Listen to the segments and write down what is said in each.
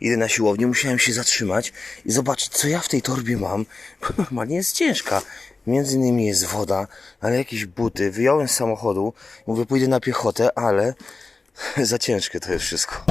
idę na siłownię, musiałem się zatrzymać i zobaczyć, co ja w tej torbie mam. Bo normalnie jest ciężka. Między innymi jest woda, ale jakieś buty. Wyjąłem z samochodu. Mówię, pójdę na piechotę, ale za ciężkie to jest wszystko.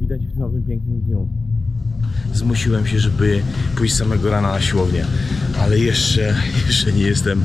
Widać w nowym pięknym dniu. Zmusiłem się, żeby pójść samego rana na siłownię, ale jeszcze, jeszcze nie jestem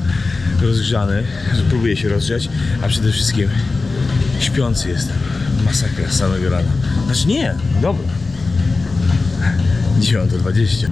rozgrzany, że próbuję się rozgrzać, a przede wszystkim śpiący jestem. Masakra z samego rana. Znaczy nie, dobra. 9.20.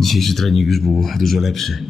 Dzisiejszy trening już był dużo lepszy.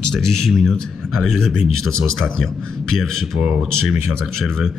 40 minut, ale już lepiej niż to co ostatnio. Pierwszy po 3 miesiącach przerwy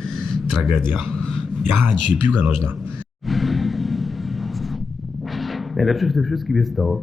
tragedia. Ja, dzisiaj piłka nożna. Najlepsze w tym wszystkim jest to,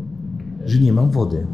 że nie mam wody.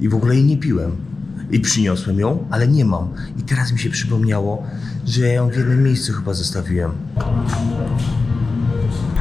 I w ogóle jej nie piłem. I przyniosłem ją, ale nie mam. I teraz mi się przypomniało, że ja ją w jednym miejscu chyba zostawiłem.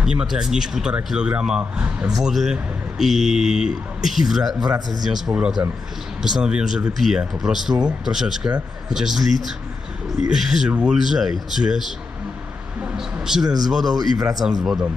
Nie ma to jak nieść półtora kilograma wody i, i wra- wracać z nią z powrotem. Postanowiłem, że wypiję po prostu troszeczkę, chociaż z litr, i, żeby było lżej, czujesz? Przyjdę z wodą i wracam z wodą.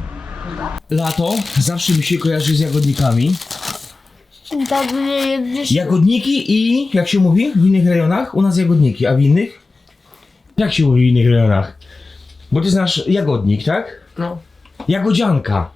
Lato zawsze mi się kojarzy z jagodnikami. Jagodniki i, jak się mówi w innych rejonach? U nas jagodniki, a w innych? Jak się mówi w innych rejonach? Bo ty znasz jagodnik, tak? No. Jagodzianka.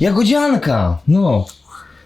Jagodzianka, no.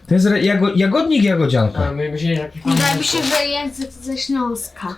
To jest re- jago- jagodnik, jagodzianka. A my myśleli, że jakiś pan... Wydaje mi się, że język ze Śląska.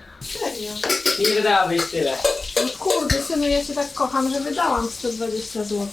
Nie wydałabyś tyle. No kurde, synu, ja cię tak kocham, że wydałam 120 zł.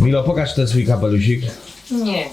Milo, pokaż ten swój kapelusik. Nie.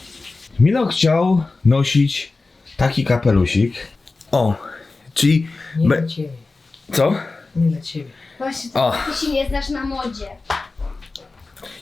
Milo chciał nosić taki kapelusik. O, czyli... Nie Be- dla ciebie. Co? Nie dla ciebie. Właśnie, O. ty się nie znasz na modzie.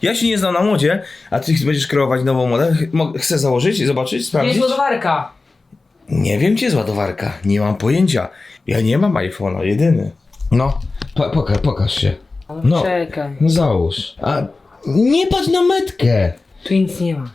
Ja się nie znam na modzie, a ty będziesz kreować nową modę. Ch- mo- Chcę założyć i zobaczyć, sprawdzić? jest ładowarka. Nie wiem, gdzie jest ładowarka. Nie mam pojęcia. Ja nie mam iPhone'a, jedyny. No, po, poka- pokaż się. No. czekaj. No załóż. A nie patrz na metkę. Tu nic nie ma.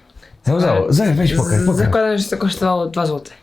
No załóż, Zaj, weź pokaż, pokaż. Zakładam, że to kosztowało 2 zł.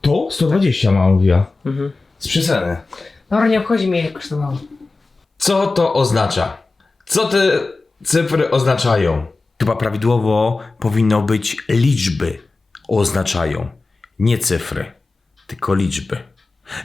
To? 120 mama mówiła. Mhm. Z przesady. Dobra, nie obchodzi mnie ile kosztowało. Co to oznacza? Co te cyfry oznaczają? Chyba prawidłowo powinno być liczby oznaczają. Nie cyfry, tylko liczby.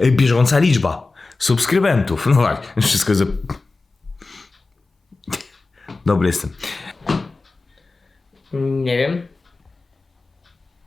Y, Bieżąca liczba subskrybentów. No tak, wszystko jest... Dobry jestem. Nie wiem.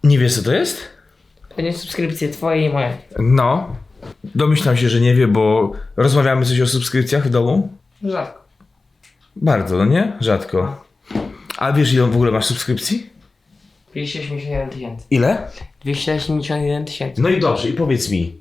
Nie wiesz co to jest? Pewnie subskrypcje twoje i moje. No. Domyślam się, że nie wie, bo rozmawiamy coś o subskrypcjach w domu. Rzadko. Bardzo, no nie? Rzadko. A wiesz ile w ogóle masz subskrypcji? 281 tysięcy. Ile? 281 tysięcy. No i dobrze, i powiedz mi,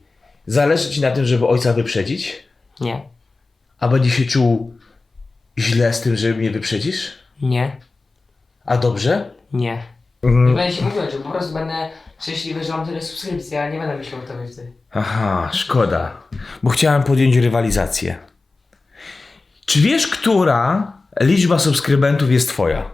zależy ci na tym, żeby ojca wyprzedzić? Nie. A będzie się czuł źle z tym, że mnie wyprzedzisz? Nie. A dobrze? Nie. Mm. Nie będę się mówił, że po prostu będę szczęśliwy, że mam tyle subskrypcji, ale nie będę myślał o tobie wtedy. Aha, szkoda, bo chciałem podjąć rywalizację. Czy wiesz, która liczba subskrybentów jest twoja?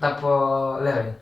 Tak po lewej.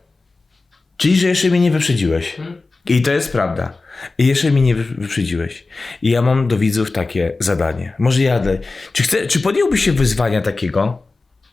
Czyli, że jeszcze mnie nie wyprzedziłeś. Hmm? I to jest prawda. I jeszcze mnie nie wy- wyprzedziłeś. I ja mam do widzów takie zadanie. Może jadę. Czy, chcę, czy podjąłbyś się wyzwania takiego,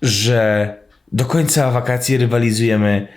że do końca wakacji rywalizujemy,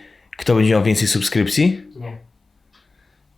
kto będzie miał więcej subskrypcji? Nie.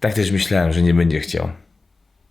Tak też myślałem, że nie będzie chciał.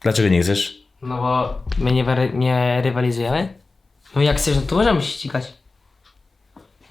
Dlaczego nie chcesz? No bo my nie, wary- nie rywalizujemy? No jak chcesz, no to możemy się ścigać.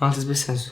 No to jest bez sensu.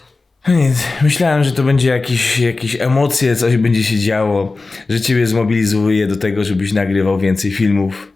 Nie, myślałem, że to będzie jakieś, jakieś emocje, coś będzie się działo, że ciebie zmobilizuje do tego, żebyś nagrywał więcej filmów.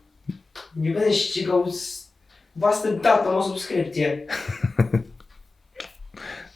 Nie będę ścigał z własnym tatą o subskrypcję.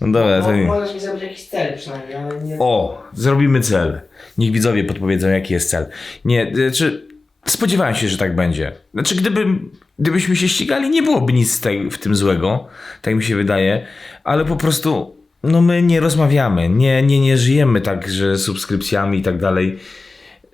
No dobra, to nie. Możesz mi zrobić jakiś cel przynajmniej, ale nie... O, zrobimy cel. Niech widzowie podpowiedzą, jaki jest cel. Nie, znaczy, spodziewałem się, że tak będzie. Znaczy, gdybym, gdybyśmy się ścigali, nie byłoby nic z tej, w tym złego, tak mi się wydaje, ale po prostu, no my nie rozmawiamy, nie, nie, nie żyjemy tak, że subskrypcjami i tak dalej.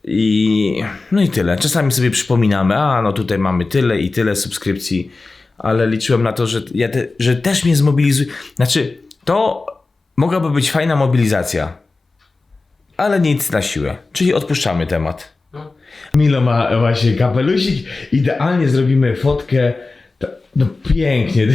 I no i tyle. Czasami sobie przypominamy, a no tutaj mamy tyle i tyle subskrypcji, ale liczyłem na to, że, ja te, że też mnie zmobilizuje. Znaczy, to mogłaby być fajna mobilizacja, ale nic na siłę. Czyli odpuszczamy temat. No. Milo ma właśnie kapelusik. Idealnie zrobimy fotkę. No pięknie.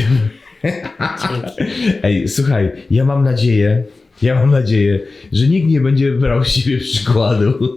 Ej, słuchaj, ja mam nadzieję, ja mam nadzieję, że nikt nie będzie brał z siebie przykładu.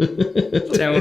Czemu?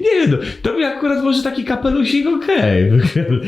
Nie wiem, no, to mi akurat może taki kapelusik okej.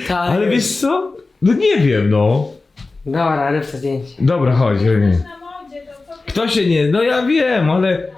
Tak. Ale wiesz co? No nie wiem, no. Dobra, rób to zdjęcie. Dobra, chodź. chodź. Na modzie, to co ty Kto się nie... No ja wiem, ale... tak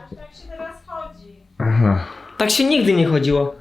się teraz chodzi? Aha. Tak się nigdy nie chodziło.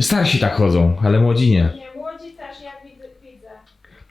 Starsi tak chodzą, ale młodzi nie. Nie, młodzi też, jak widzę. widzę.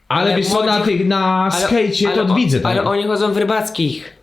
Ale Ale wiesz co, na młodzi- tych, na skejcie to o- widzę tak. Ale oni chodzą w rybackich.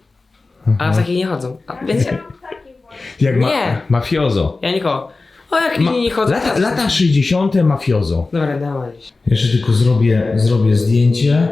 A w takich nie chodzą. A, więc ja, Mam takich właśnie. Jak ma, Nie. mafiozo. ja nikogo. O, jak Ma, inni nie chodzą. lata, to- lata 60. mafiozo. Dobra, dawaj. Jeszcze tylko zrobię, zrobię zdjęcie.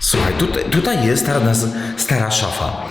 Słuchaj, tutaj, tutaj jest stara, nas- stara szafa.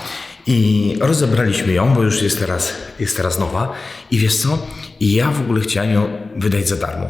I rozebraliśmy ją, bo już jest teraz, jest teraz nowa. I wiesz co? I ja w ogóle chciałem ją wydać za darmo.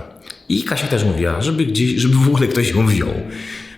I Kasia też mówiła, żeby gdzieś, żeby w ogóle ktoś ją wziął.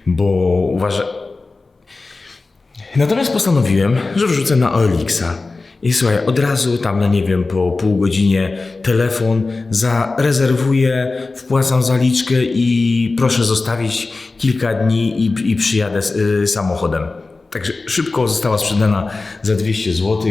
Bo uważa... Natomiast postanowiłem, że wrzucę na OLX-a. I słuchaj, od razu tam, no nie wiem, po pół godzinie telefon, zarezerwuję, wpłacam zaliczkę i proszę zostawić kilka dni i, i przyjadę z, y, samochodem. Także szybko została sprzedana za 200 zł,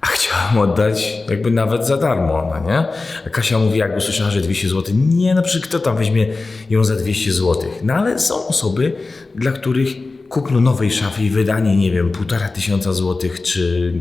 a chciałam oddać jakby nawet za darmo, no nie? A Kasia mówi, jak usłyszała, że 200 zł, nie, no przecież kto tam weźmie ją za 200 zł? No ale są osoby, dla których kupno nowej szafy i wydanie, nie wiem, półtora tysiąca złotych, czy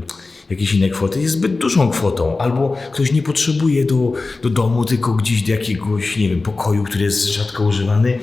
jakieś inne kwoty jest zbyt dużą kwotą. Albo ktoś nie potrzebuje do, do domu, tylko gdzieś do jakiegoś, nie wiem, pokoju, który jest rzadko używany.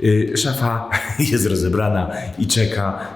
Yy, szafa jest rozebrana i czeka.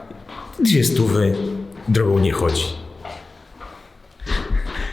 Dwie stówy, drogą nie chodzi.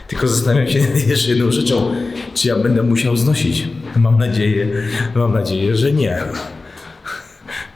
Tylko zastanawiam się jeszcze jedną rzeczą, czy ja będę musiał znosić. Mam nadzieję, mam nadzieję, że nie.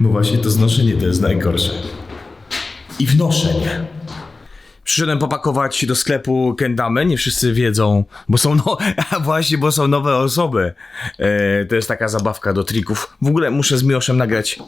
Bo właśnie to znoszenie to jest najgorsze. I wnoszenie. Przyszedłem popakować do sklepu Kendamy, nie wszyscy wiedzą, bo są no, właśnie, bo są nowe osoby. E, to jest taka zabawka do trików. W ogóle muszę z Miłoszem nagrać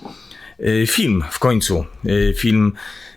e, film w końcu. E, film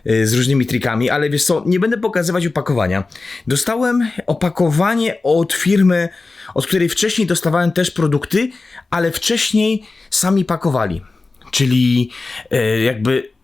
e, z różnymi trikami, ale wiesz co, nie będę pokazywać opakowania. Dostałem opakowanie od firmy, od której wcześniej dostawałem też produkty, ale wcześniej sami pakowali. Czyli e, jakby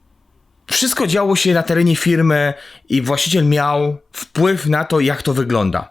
wszystko działo się na terenie firmy i właściciel miał wpływ na to, jak to wygląda.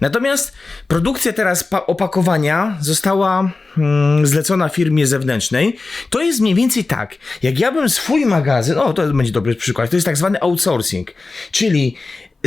Natomiast produkcja teraz pa- opakowania została mm, zlecona firmie zewnętrznej. To jest mniej więcej tak, jak ja bym swój magazyn, o to będzie dobry przykład, to jest tak zwany outsourcing, czyli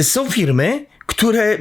są firmy, które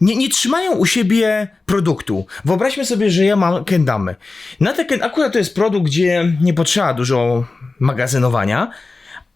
nie, nie trzymają u siebie produktu. Wyobraźmy sobie, że ja mam kendamy. Na te akurat to jest produkt, gdzie nie potrzeba dużo magazynowania,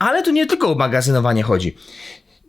ale tu nie tylko o magazynowanie chodzi.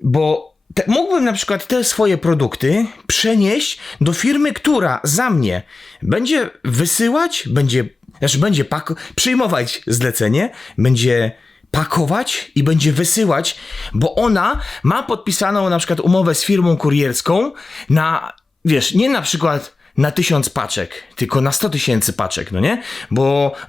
Bo te, mógłbym na przykład te swoje produkty przenieść do firmy, która za mnie będzie wysyłać, będzie, znaczy będzie pako- przyjmować zlecenie, będzie pakować i będzie wysyłać, bo ona ma podpisaną na przykład umowę z firmą kurierską na, wiesz, nie na przykład na tysiąc paczek, tylko na 100 tysięcy paczek, no nie? Bo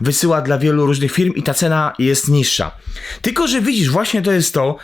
wysyła dla wielu różnych firm i ta cena jest niższa. Tylko, że widzisz, właśnie to jest to,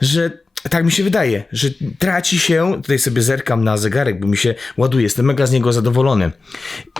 że tak mi się wydaje, że traci się, tutaj sobie zerkam na zegarek, bo mi się ładuje, jestem mega z niego zadowolony,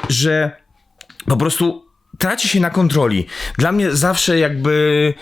że po prostu traci się na kontroli. Dla mnie zawsze jakby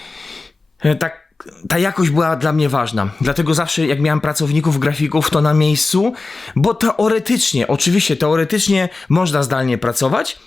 e, tak ta jakość była dla mnie ważna. Dlatego zawsze jak miałem pracowników, grafików, to na miejscu, bo teoretycznie, oczywiście teoretycznie można zdalnie pracować,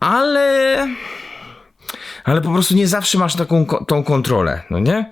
ale ale po prostu nie zawsze masz taką tą kontrolę, no nie?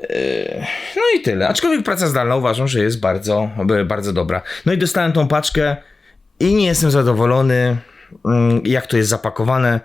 Yy, No i tyle. Aczkolwiek praca zdalna uważam, że jest bardzo, bardzo dobra. No i dostałem tą paczkę i nie jestem zadowolony, mm, jak to jest zapakowane,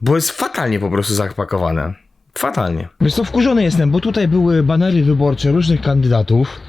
bo jest fatalnie po prostu zapakowane. Fatalnie. Wiesz co, wkurzony jestem, bo tutaj były banery wyborcze różnych kandydatów.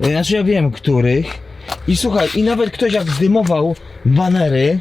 Yy, Znaczy ja wiem, których. I słuchaj, i nawet ktoś jak zdymował banery,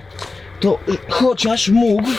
to chociaż mógł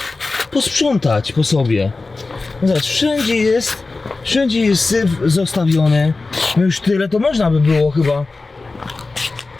posprzątać po sobie. No Zobacz, wszędzie jest, wszędzie jest syf zostawiony. No już tyle to można by było chyba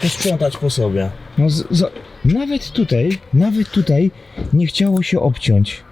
posprzątać po sobie. No z, z, nawet tutaj, nawet tutaj nie chciało się obciąć.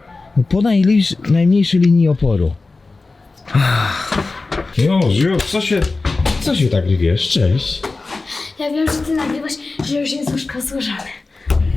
Po najmniejszej linii oporu. Już, już, co się, co się tak wiesz? Cześć. Ja wiem, że ty nagrywasz, że już jest łóżko złożone.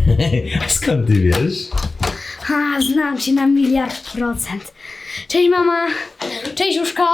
A skąd ty wiesz? Ha, znam cię na miliard procent. Cześć mama, cześć Juszko,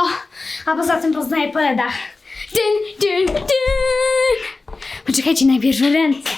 a poza tym poznaję po ledach. Dyn, dyn, dyn. Poczekajcie, najpierw ręce.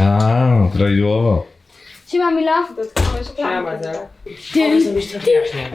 A, prawidłowo. Siema Milo. Dotknąłeś. Dyn, jaśniej.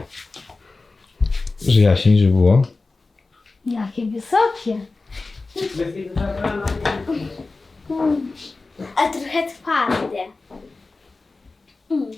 Że jaśniej, że było. Jakie wysokie. A trochę twarde. Mm.